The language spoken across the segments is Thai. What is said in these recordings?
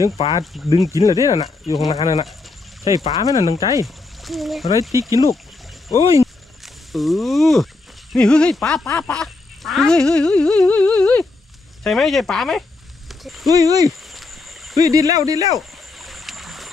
สียงปลาดึงกินเลยเด้นั่นน่ะอยู่ข้างหน้านั่นน่ะใช่ปลาไหมนั่นนังใจนี่เนี่ยอะไรที่กินลูกโอ้ยเออนี่เฮ้ยเฮ้ยปลาปลาปลาปลาเฮ้ยเฮ้ยเฮ้ยเฮ้ยเฮ้ยเฮ้ยเฮ้ยใช่ไหมใช่ปลาไหมเฮ้ยเฮ้ยเฮ้ยดินแล้วดินแล้ว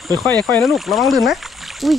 ไปค่อยค่อยนะลูกระวังลื่นนะอุ้ย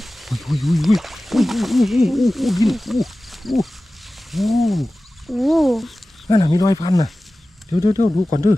อุ้ยอุ้ยอุ้ยอุ้ยอุ้ยอุ้ยอุ้ยอุ้ยดินอู้อู้อู้โอ้นั่นน่ะมีรอยพันน่ะเดี๋ยวเดี๋ยวเดี๋ยวดูก่อนเด้อ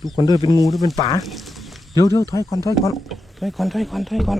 ดูก่อนเด้อเป็นงูหรือเป็นปลา เดี๋ยวเดี๋ยวถอยก่อนถอยก่อนถอยก่อนถอยก่อนถอยก่อน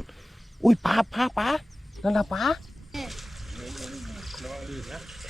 อุ้ยปลาปลาปลานั่นละปลา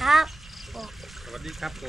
ครับสวัสดีครับโอ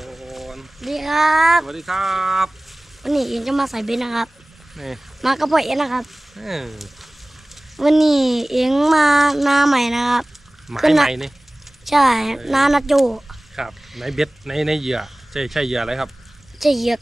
นดีครับ สวัสดีครับวันนี้เองจะมาใส่เบนนะครับนี่มากับพ่อเอ็นนะครับเออวันนี้เองมาหน้าใหม่นะครับหมายขึ้นไหนะนนี่ใช่หน้านาโจครับในเบ็ดในในเหยื่อใช่ใช่เหยื่ออะไรครับจะเหยียด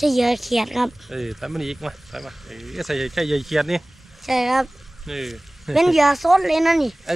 จะเหยียดเขียดครับ เออแต่มันอีกมาใส่มาเออใส่ใช่เหยื่อเขียดนี่ใช่ครับ เออเป็นเหยื่อสดเลยนะนี่เอ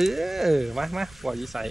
อมามาปล่อยใส่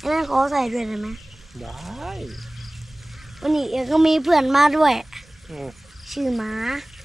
อันนั้นขอใส่ด้วยได้ไหมได้วันนี้เองก็มีเพื่อนมาด้วยอืมชื่อหมา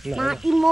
ไหนหมาอิโม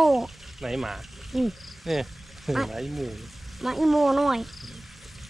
ไหนหมาอืมนี่อะไหนหมูหมาอิโมหน่อย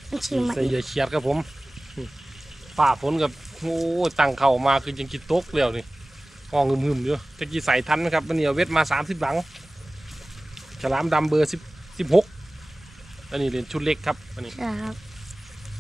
มันชื่อหมาใส่อิเหยื่อเขียดครับผมอืมฝ่าฝนกับโอ้ตั้งเข่ามาคือยังกินโต๊กเดียวนี่ ห้องหึมๆอยู่จะกี่ใส่ทันไหมครับวันนี้เอาเวทมาสามสิบหลัง ฉลามดำเบอร์สิบสิบหกอันนี้เรียนชุดเล็กครับอันนี้ใช่ครับ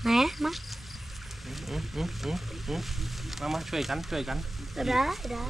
ไหนมาอืมอืมอืมอืมมามาช่วยกันช่วยกันได้ได้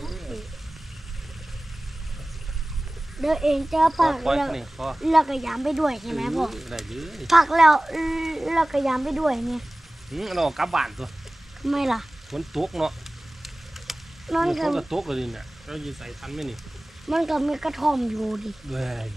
เดี๋ยวเองจะพอผักปล่อยแล้วนี่พอแล้วก็ยามไปด้วยใช่ไหมพ่อได้เลยผักแล้วแล้วก็ยามไปด้วยเนี่ยอืมเรากลับบ้านตัวทำไมล่ะฝนตกเนาะ มันฝก็นก็ตกเลยนี่เนี่ยเราจะใส่ทันไหมนี่มันก็มีกระท่อมอยู่ดิ เว้ย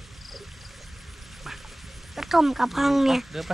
กระท่อมกับพังเนี่ยเดินไป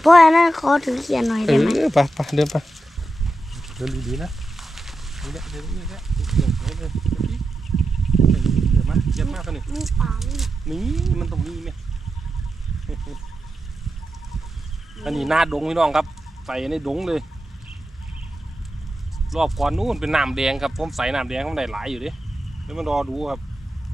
เพราะอันนั้นขอถือเขียนหน่อยเอได้ไหมอไปไปเดินไปเดินดีๆนะนี่แหละเดินนี่แหละเดินเดินเดินเดี๋ยวมาเย็บมากตัวนี้มีปลานี่นะนี่มันต้องมีไหมอันนี้หน้าดงพี่น้องครับ ใส่ในดงเลย รอบก่อนนู้นเป็นน้ำแดงครับผมใส่น้ำแดงมันได้หลายอยู่ดิเดี๋ยวมารอดูครับ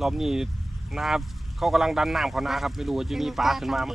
รอบนี้นาเขากำลังดันน้ำเขานาครับ ไม่รู้ว่าจะมีปลาขึ้นมาไหม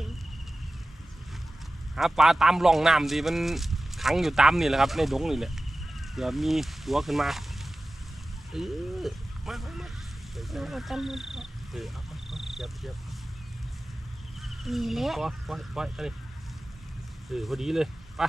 หาปลาตามร่องน้ำดิมันขังอยู่ตามนี่แหละครับ ในดงนี่แหละเผื่อมีตัวขึ้นมาเออมามามาเราก็จะมุดเออเอาเอาเจ็บเจ็บนี่แหละปล่อยปล่อยปล่อยอันนี้เออพอดีเลยไป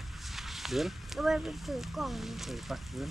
เดิน ก็ไปไปถือกล่องนี่เออไปเดิน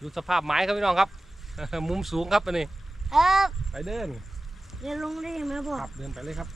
ดูสภาพไม้ครับพี่น้องครับ มุมสูงครับอันนี้ครับไปเดินเรียนลงได้ไหมพ่อครับเดินไปเลยครับ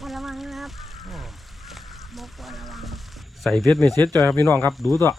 วันระวังนะครับบอกวันระวังใส่เพชรเมเซจจอยครับพี่น้องครับ ดูตัว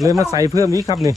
เลยมาใส่เพิ่มนี้ครับนี่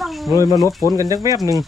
ต้องเลยมาลบฝนกันจักแวบหนึ่ง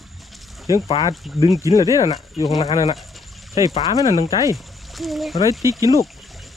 เสียงปลาดึงกินเลยเด้นั่นน่ะอยู่ข้างหน้านั่นน่ะ ใช่ปลาไหมนั่นนังใจนี่เนี่ยอะไรที่กินลูก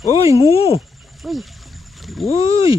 เอ้ยงูอุ้ยอุ้ย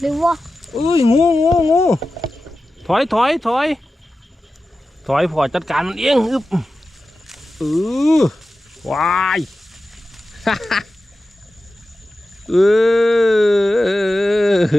หรือว่าเอ้ยงูงูงูถอยถอยถอยถอยพอจัดการมันเองอึบเออวายเอ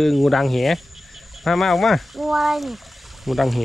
องูดังแหมามาออกมางูอะไรนี่งูดังแห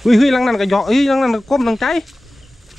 เฮ้ยเฮ้ยหลังนั้นก็เหยาะเฮ้ยหลังนั้นก็ก้มดังใจ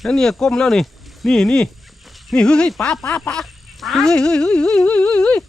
แล้วเนี่ยก้มแล้วนี่ นี่นี่นี่เฮ้ยเฮ้ยปลาปลาปลาปลาเฮ้ยเฮ้ยเฮ้ยเฮ้ยเฮ้ยเฮ้ยเฮ้ย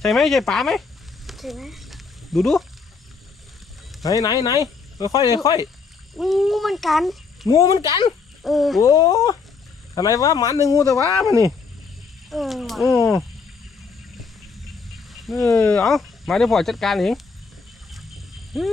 ใช่ไหมใช่ปลาไหมใช่ไหมดูดูไหนไหนไหนค่อยๆค่อยงูเหมือนกันๆงูเหมันกันเออโอ้อะไรวะหมันหนึ่งงูแต่ว่ามันนี่เออว่ะอืมเออเอามาเดี๋ยวพอจัดการเองเฮ้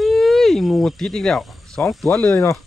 ยงูติดอีกแล้วสองตัวเลยเนาะ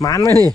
หมันไหมนี่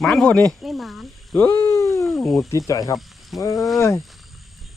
หมันพอนี่ไม่หมานเออ งูติดจ่อยครับเอ้ย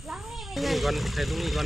ล้างนี่นี่ก่อนใส่ตรงนี้ก่อน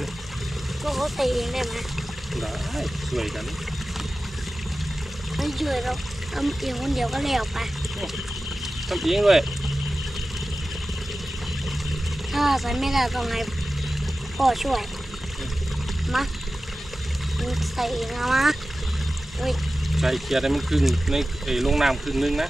ก็เขาตีเองได้ไหมได้ช่วยกันไม่ช่วยเราทำเองคนเดียวก็แล้วไปทำเองเลยถ้าใส่ไม่ได้ต้องให้พ่อช่วยมาใส่เองเอามาใส่เขียดให้มันครึ่งในไอ้ลงน้ำครึ่งนึงนะ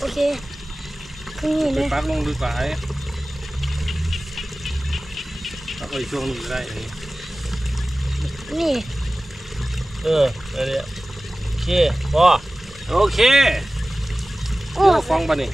โอเคคือ นี่ไปเลยปักลงดีกว่าไอ้ปักไว้ช่วงนี้ก็ได้อันนี้นี่ เออนั่นแหละโอเคพอโอเคโอ้เดี๋ยวฟังปะนี่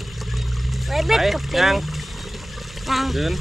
ใส่ไปเบ็ดกับเป็นย่างยางเดิน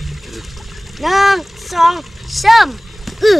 หนึ่งสองสามอือ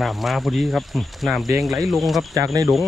น้ำมาพอดีครับน้ำแดงไหลลงครับจากในดง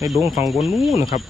ในดงฝั่งบนนู้นนะครับ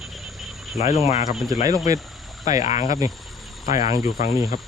ไหลลงมาครับมันจะไหลลงไป ใต้อ่างครับนี่ใต้อ่างอยู่ฝั่งนี้ครับ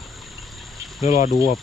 เดี๋ยวรอดูว่า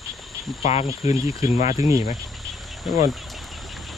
ปลากลางคืนที่ขึ้นมาถึงนี่ไหมแล้วก็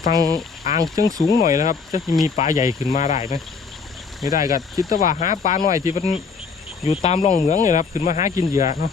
ฝั่งอ่างเชิงสูงหน่อยนะครับจะมีปลาใหญ่ขึ้นมาได้ไหมไม่ได้ก็คิดแต่ว่าหาปลาหน่อยที่มันอยู่ตามร่องเหมืองเนี่ยนะครับ ขึ้นมาหากินเหยื่อเนาะ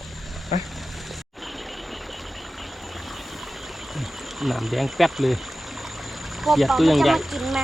ไปน้ำแดงแป๊ดเลยกบเหยียบต่อตัวอย่างมันใหญ่จะมากินไหม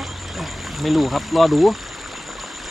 ไม่รู้ครับ รอดู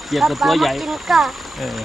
เหยียบกับตัวใหญ่ถ้าปลามากินก็เออ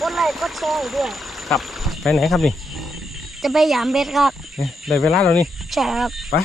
กดไลค์กดแชร์ให้ด้วยไปไหนครับนี่จะไปหยามเบ็ดครับเนี่ยได้เวลาแล้วนี่ใช่ครับ ไป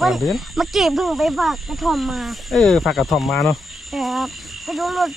วันเดินเมื่อกี้เพิ่งไปฝากกระท่อมมาเออผักกระท่อมมาเนาะใช่ครับไปดูรถ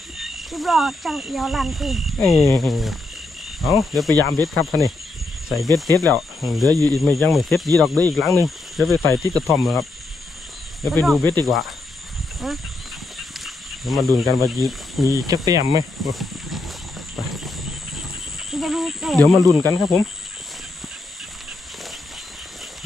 คลิปรอจังเอียวลันทุ่งเออเอาเดี๋ยวไปยามเบ็ดครับคันนี้ใส่เบ็ดเสร็จแล้วเหลืออยู่อีกไม่ยังไม่เสร็จดีดอกเหลืออีกหลังหนึงเดี๋ยวไปใส่ที่กระท่อมนะครับเดี๋ยวไปดูเบ็ดดีกว่าเดี๋ยวมาดูกันว่ามีแค่แต้มไหมจะดูแต่ เดี๋ยวมาลุ้นกันครับผม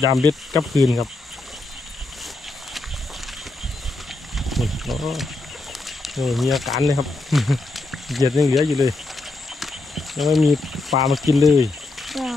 ยามเบ็ดกลับคืนครับนี่โอ้เออมีอาการเลยครับเหยียดยังเหลืออยู่เลยยังไม่มีปลามากินเลยอ่า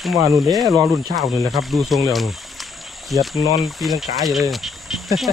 ผมว่านู่นเด้รอรุ่นเช้านู่นแหละครับ ดูทรงแล้วนู่นเหยียดนอนตีลังกาอยู่เลยใช่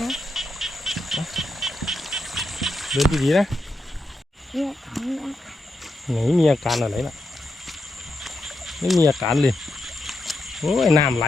เดินดีๆนะเนี่ยถังนะไหนมีอาการอะไรล่ะ ไม่มีอาการเลย โอ้ยน้ำไหล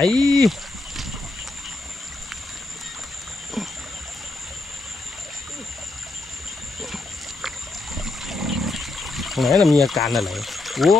ไหนน่ะมีอาการอะไรโว้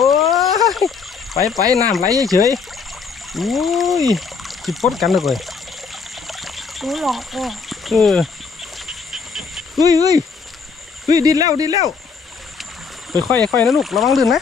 ยไปไปน้ำไหลเฉยๆโอ้ยจิบปดกันเลยดูหลอกเลยเออเฮ้ยเฮ้ยเฮ้ยดินแล้วดินแล้วไปค่อยๆค่อยๆนะลูกระวังลื่นนะ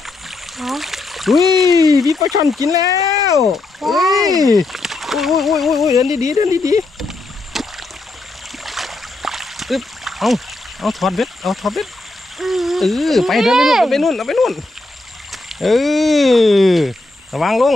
ฮะ อุ้ยพี่ปลาช่อนกินแล้วว้าอุ้วยอุ้ยอุ้ยอุ้ยอุ้ยเดินดีๆเดินดีๆอึ๊บเอาเอาถอดเบ็ดเอาถอดเบ็ดอืมเออไปเดินไปนู่นเอาไปนู่นเอาไปนู่นเออระวังลง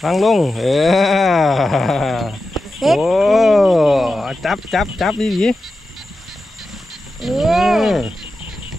ระวังลงเออเซ็ตโอ้จับจับจับดีดีเอๆอือม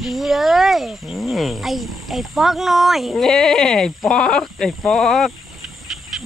ดีเลย อืมไอ้ไอ้ฟอกน้อยนี่ไอ้ปอกไอ้ปอก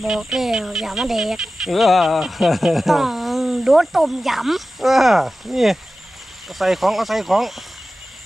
บอกแล้วอย่ามาเด็กเออต้องโดนต้มยเออนี่เอาใส่ของเอาใส่ของ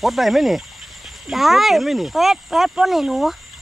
พดได้ไหมนี่ำได้พดเป็นไหมนี่เฟสเฟสปนให้หนู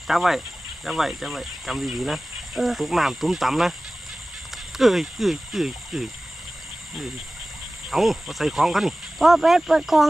จับไว้จับไว้จับไว้จำดีๆนะเออตุกน้ำตุ้มต่ำนะเอ้ยเอ้ยเอ้ยเอ้ยเอ้ยเอาเอาใส่ของเขานี่พอเฟสเปิดคลอง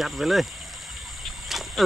ยัดไว้เลย เอ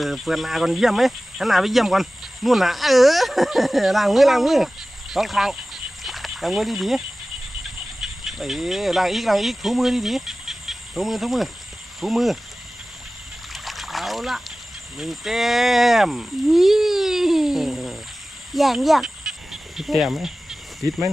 อเปิดหน้าก่อนเยี่ยมไหมหันหน้าไปเยี่ยมก่อนนู่นน่ะเออล้างมือล้างมือสองข้างล้างมือดีๆเออล้างอีกล้างอีกถูมือดีๆถูมือถูมือถูมือเอาละหนึ่งแต้มยี่แย่งแย่งมีแต้มไหมติดไหม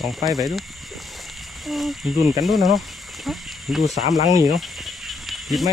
ลองไฟไปดูดุนกันด้วยนะเนาะฮะดูสามหลังนี่เนาะติดไหม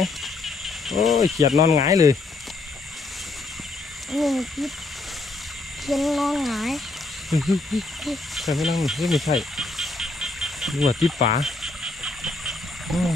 โอ้ยเขียดนอนหงายเลยหนึ่งคิดเขียนนอนหงายเฮ้ยเฮ้ยเฮ้ยใช่ไหมนั่งเฮ้ยไม่ใช่ดูว่าติดฝาอืม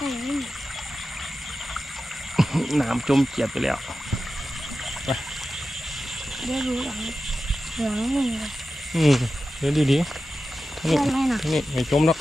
อืมน้ำจมเขียดไปแล้วเดี๋ยวดูหลังหลังมึงเลยอืมเดินดีๆนี่เพื่อนไหมน่ะนี่ไม่จมหรอก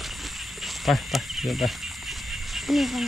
ไปไปเดินไป นี่มัน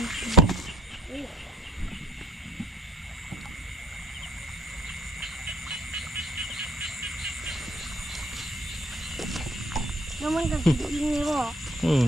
แล้วมันก็กินนี่บ่อืม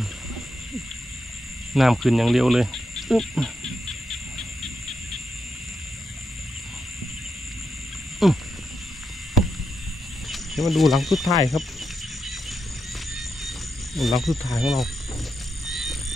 น้ำขึ้นอย่างเร็วเลยอึ๊บเดี๋ยวมาดูหลังสุดท้ายครับหลังสุดท้ายของเรา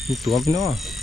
มีตัวพี่น้อหึหึหึ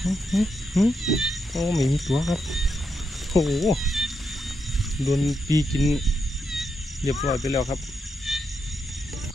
โอ้ไม่มีตัวครับโอ้โหโดนปีกินเรียบร้อยไปแล้วครับ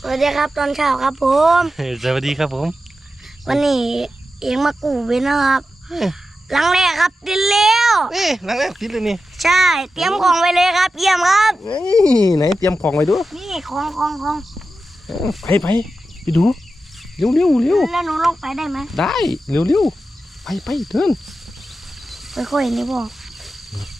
สวัสดีครับตอนเช้าครับผม สวัสดีครับผม วันนี้เองมากูเว้นนะครับเอ้ยหลังแรกครับติดแล้วเอ๊ะนังแรกติดเลยนี่ ใช่ เตรียมของไว้เลยครับเยี่ยมครับเอ้ยไหนเตรียมของไว้ดู นี่ของของของเออไปไปไปดู เร็วเร็วเร็วแล้วหนูลงไปได้ไหม ได้ เร็วเร็ว ไปไปเดินค่อยๆนี่พ่อ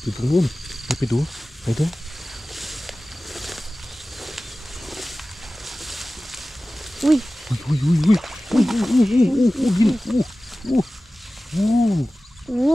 อยู่ตรงนู้นไปไปดูไปเดินอุ้ยอุ้ยอุ้ยอุ้ยอุ้ยอุ้ยอุ้ยอุ้ยอุ้ยอุ้ยอุ้ยอุ้ยอู้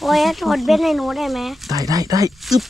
โอ้ยถอดเบ็ดให้หนูได้ไหมได้ได้ได้อึ๊บ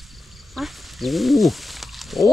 มาโอ้โอ้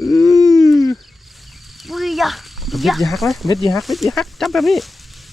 อืออุ้ยอย่าเม็ดยีฮักไหมเม็ดยีฮักเม็ดยีฮักจับแบบนี้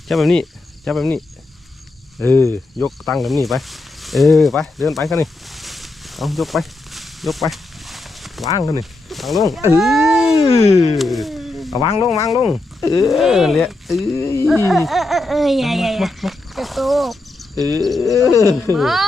จับแบบนี้จับแบบนี้ เออ ยกตั้งแบบนี้ไป เออ ไป เดินไปกันนี่เอายกไป ยกไป วางกันนี่วางลง เออเอาวางลง วางลง เออเนี่ยเอ้ยเออเออเออเอออย่าอย่าอย่าจะสู้เออมา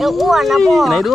จะอ้วนนะพ่อ ไหนดู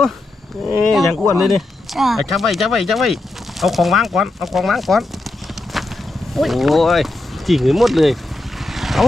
เอ้ยยังอ้วนเลยนี่ใช่เอาจับไว้จับไว้จับไว้ เอาของวางก่อน เอาของวางก่อน โอ้ย จิ๋งหมดเลย เอา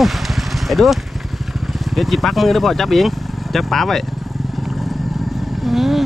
ไปดูเดี๋ยวจิปักมือนะพ่อจับเองจับปลาไว้อืม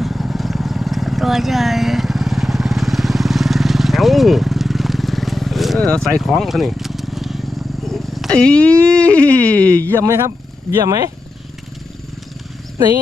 ตัวใหญ่เอาเออใส่ของเขานี่อีเยี่ยมไหมครับ เยี่ยมไหมนี่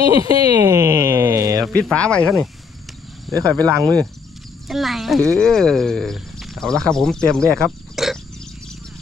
ปิดฝาไว้เขานี่เดี๋ยวค่อยไปล้างมือจะไหนเออเอาละครับผมเตรียมแรกครับ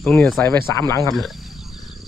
ตรงนี้ใส่ไว้สามหลังครับนี่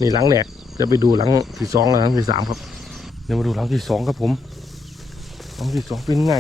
นี่หลังแรกจะไปดูหลังที่สองและหลังที่สามครับ เดี๋ยวมาดูหลังที่สองครับผมหลังที่สองเป็นไง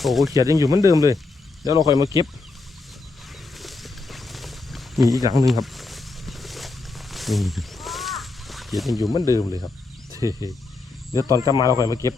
โอ้โหเขียดยังอยู่เหมือนเดิมเลย เดี๋ยวเราค่อยมาเก็บนี่อีกหลังหนึ่งครับนี่เขียดยังอยู่เหมือนเดิมเลยครับเฮ้เดี๋ยวตอนกลับมาเราค่อยมาเก็บ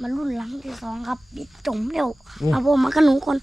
มารุ่นหลังที่สองครับบิดจมเร็วอืมเอาผมมากับหนูคน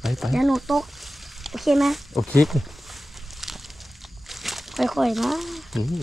ไปไปเดี๋ยวหนูตกโอเคไหมโอเค ค่อยๆนะอืม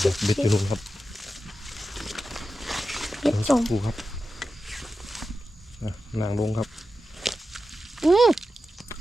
เด็ดเบ็ดไปลงครับบิดจมดูครับอะนางลงครับ อืม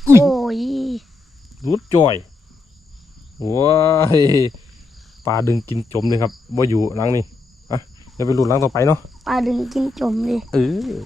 อุ้ยโอ้ยรุดจ่อยว้ายปลาดึงกินจมเลยครับบ่อยู่หลังนี่อะเดี๋ยวไปลุ้นหลังต่อไปเนาะปลาดึงกินจมดิเออ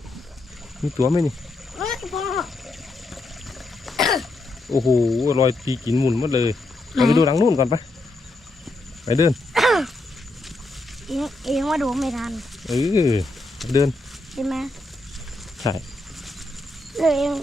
มีตัวไหมนี่เฮ้ยพ่อโอ้โหรอยตีกินหมุนหมดเลย เราไปดูหลังนู่นก่อนไป ไปเดิน เองเองว่าดูไม่ทันเออไปเดิน ใช่ไหมใช่เลยเอง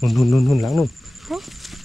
นู่นนู่นนู่นนู่นหลังนู่นเฮ้ย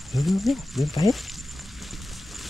เร็วเร็วเร็วเดินไป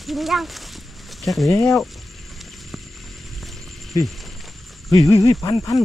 กินยังแจ็คแล้วเฮ้ยเฮ้ยเฮ้ยเฮ้ยพันพัน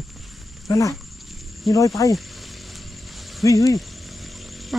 นั่นน่ะมีรอยไปเฮ้ยเฮ้ยไหน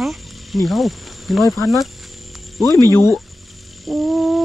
นี่เขามีรอยพันนะเอ้ยไม่อยู่ โอ้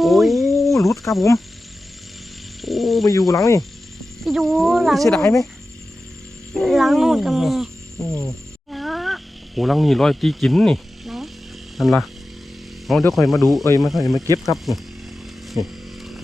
โอ้ยยหลุดครับผม โอ้ไม่อยู่หลังนี่ไปดูหลังเสียดายไหมหลังนู่นก็มีโอ้นะโหหลังนี่รอยตีกินนี่ไหนนั่นล่ะเอาเดี๋ยวค่อยมาดูเอ้ยไม่ค่อยมาเก็บครับนี่นี่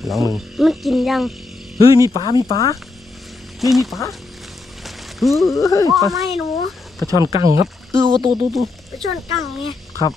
หลังหนึ่งมันกินยังเฮ้ยมีปลา มีปลานี่มีปลาเฮ้ยพ่อปลาไม่หนูปลาช่อนกั้งครับเออตัวตัวตัวไปชนกังไงครับ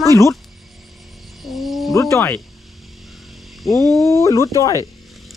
มาอุ้ยหลุด โอ้หลุดจ่อยโอ้ยหลุดจ่อย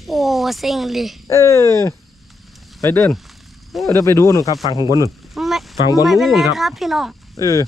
โอ้เซ็งเลย เออ ไปเดินโอ้ยเดินไปดูหนึ่งครับฝั่งข้างบนนู่นไม่ฝั่งบนไม่เป็นนู่ไรนครับครับ พี่น้อง เออ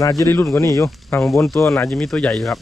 น่าจะได้รุ่นกว่านี้อยู่ฝั่งบนตัวน่าจะมีตัวใหญ่อยู่ครับ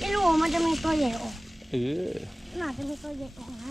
ไม่รู้ว่ามันจะมีตัวใหญ่ออก เออ น่าจะมีตัวใหญ่ออกนะ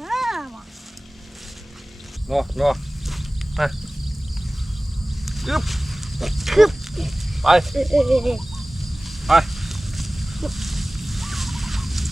ว่ะรอรอมาอึ๊บคึบไปเออเออเออเออ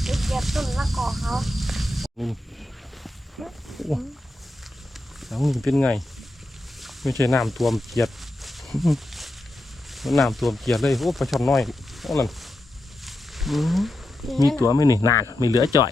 ไปเหยียบต้นละกอเขาแล้วนี่เป็นไง ไม่ใช่น้ำท่วมเกียดมันน้ำท่วมเกียดเลยโอ้ปลาช่อนน้อยนั่นนะอื้อมีตัวไหมนี่นานไม่เหลือจ่อย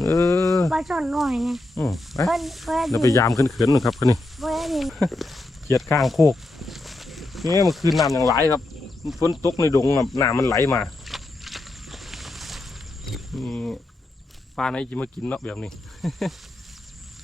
เออปลาช่อนน้อยไงอืมไปเพื่อนเพื่อนเราไปยามขึ้นเขินๆหน่อยครับคันนี้เพื่อนนี่เกียดข้างโคกนี่มันคือน้ำอย่างไหลครับฝนตกในดงน่ะน้ำมันไหลมา นี่ปลาไหนจะมากินเนาะแบบนี้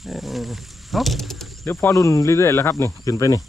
เออเอ้าดี๋ยวพอรุ่นเรื่อยๆแล้วครับนี่ขึ้นไปนี่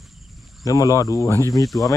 เดี๋ยวมารอดูว่าจะมีตัวไหม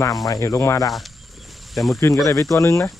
น้ำใหม่ลงมาดา แต่เมื่อคืนก็ได้ไปตัวหนึงนะ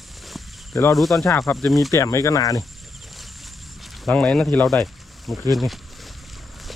เดี๋ยวรอดูตอนเช้าครับ จะมีแต้มไหมก็นานี่หลังไหนนะที่เราได้เมื่อคืนนี่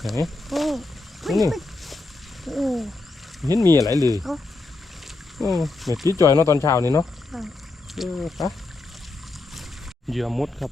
ไหนนี่นี่โอ้ไม่เห็นมีอะไรเลยเอ้าอืมเมื่อกี้จอยเนาะตอนเช้านี่เนาะค่ะเออฮะ เหยื่อมดครับ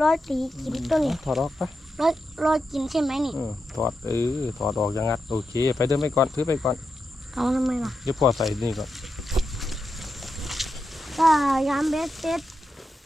รอยตีกินตัวนี้ถอดออกปะรอยรอยกินใช่ไหมนี่เออถอดเออถอดออกอย่างงัดโอเค ไปเดินไปก่อนถือไปก่อนเอาทำไมล่ะเดี๋ยวพ่อใส่นี่ก่อนก็ยามเบสเซ็ต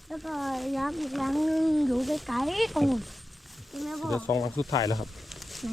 แล้วก็ยามอีกหลังนึงอยู่ไกลๆตรงนู้นใช่ไหมพ่อเดี๋ยวสองหลังสุดท้ายแล้วครับไหน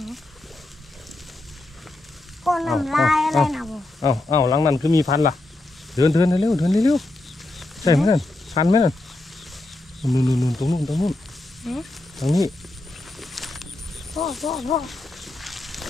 ก้นน้ำลายอะไรนะพ่อเอ้าเอ้าหลังนั้นคือมีพันล่ะ เดินเดินเร็วเดินเร็วใส่ไหมนั่น พันไหมนั่นนู่นนู่นนู่นตรงนู้นตรงนู้นตรงนี้พ่อพ่อพ่อ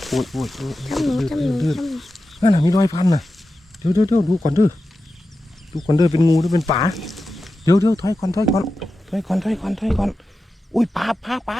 โอ้ยโอ้ยโอ้ยทำหนูทำหนูเดือดทำหนูนั่นน่ะมีรอยพันน่ะเดี๋ยวเดี๋ยวเดี๋ยวดูก่อนเด้อดูก่อนเด้อเป็นงูหรือเป็นปลาเดี๋ยวเดี๋ยวถอยก่อนถอยก่อนถอยก่อนถอยก่อนถอยก่อนอุ้ยปลาปลาปลา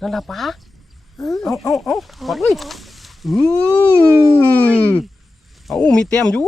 นั่นละปลาเออเอาเอาเอาก่อนเลยอือเอามีเต็มอยู่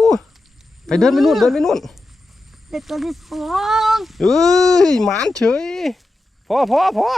ไปเดินไปนู่นเดินไปนู่น เป็นตัวที่สองเอ้ยหมานเฉยพอพอพอ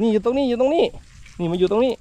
นี่อยู่ตรงนี้อยู่ตรงนี้ นี่มาอยู่ตรงนี้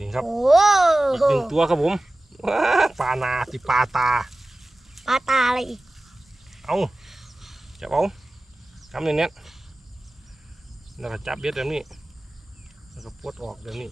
นี่ครับโอ้อีกหนึ่งตัวครับผมว้าปลานาติปลาตาปลาตาอะไรอีกเอาจับเอาทำในเนี้ยแล้วก็จับเบ็ดแบบนี้แล้วก็ปลดออกแบบนี้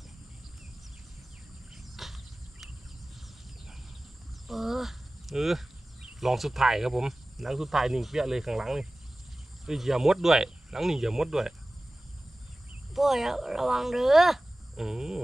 เออเออลองสุดท้ายครับผม หลังสุดท้ายนี่เปี้ยเลยข้างหลังนี่เฮ้ยอย่ามดด้วย หลังนี่อย่ามดด้วยพ่อระวังเด้ออืม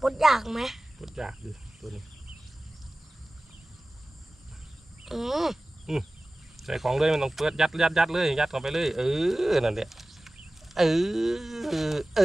ปวดยากไหมปลดยากดิตัวนี้อืมใส่ของเลยมันต้องเปิดยัดยัดยัดเลยยัดเข้าไปเลย เออนั่นแหละเออเอ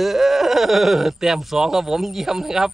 อแต้มสองครับผมเยี่ยมเลยครับ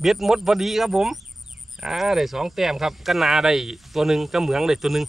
เบ็ดหมดพอดีครับผม อ่าได้สองแต้มครับก็นาได้ตัวหนึ่งก็เหมืองได้ตัวหนึ่ง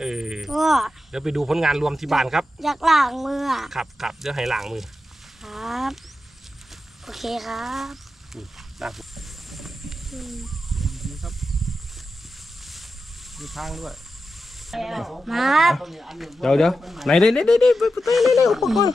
เออพ่อเดี๋ยวไปดูผลงานรวมที่บ้านครับอยากล้างมืออะครับครับเดี๋ยวให้ล้างมือครับ โอเคครับล้างอืมครับมีทางด้วยมาเดี๋ยวเดี๋ยวไหนเด้เด้เด้เด้ไปไปเร็วๆอุปกรณ์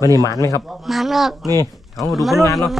วันนี้หมานไหมครับ มันครับนี่เอามาดูผลงานเนาะ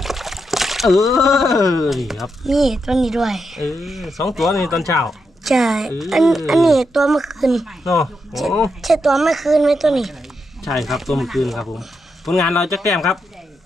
เออนี่ครับ นี่ตัวนี้ด้วย เออสองตัวนี่ตอนเช้า ใช่เอออัอันอันนี้ตัวเมื่อคืนเนาะโอ้ใช่ตัวเมื่อคืนไหมตัวนี้ ใช่ครับตัวเมื่อคืนครับผม ผลงานเราจะแต้มครับ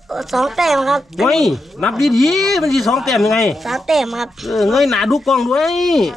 โอ้สองแต้มครับเฮ้ยนับดีๆมันสิสองแต้มยังไงสามแต้มครับ เออเงยหนาดูกล้องด้วย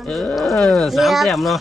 เออสามแต้มเนาะ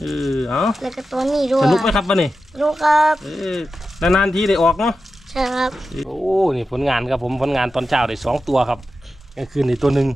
เออเอาแล้วก็ตัวนี้ด้วยสนุกไหมครับวันนี้สนุกครับ เออนานๆทีได้ออกเนาะ ใช่ครับ โอ้ นี่ผลงานครับผมผลงานตอนเช้าได้สองตัวครับกลางคืนในตัวหนึ่ง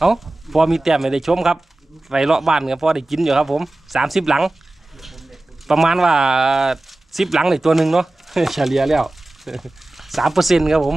เอ้าพอมีแต้มไม่ได้ชมครับ ไปเลาะบ้านก็พอได้กินอยู่ครับผมสามสิบหลัง ประมาณว่าสิบหลังในตัวหนึ่งเนาะ เฉลี่ยแล้ว สามเปอร์เซ็นต์ครับผม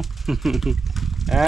อะ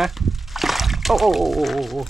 โอ้โอ้โอ้โอ้โอ้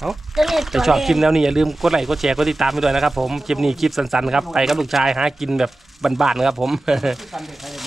โอ้ตัวนี้ตัถ้าวชอบคลิปแนวนี้อย่าลืมกดไลค์กดแชร์กดติดตามไปด้วยนะครับผม คลิปนี้คลิปสั้นๆครับ ไปกับลูกชายหากินแบบ บ้านๆนะครับผม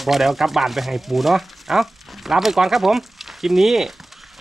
พอเดี๋ยวกลับบ้านไปให้ปูเนาะเอาลาไปก่อนครับผมคลิปนี้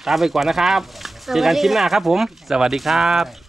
ลาไปก่อนนะครับ เจอกันคลิปหน้าครับผม สวัสดีครับ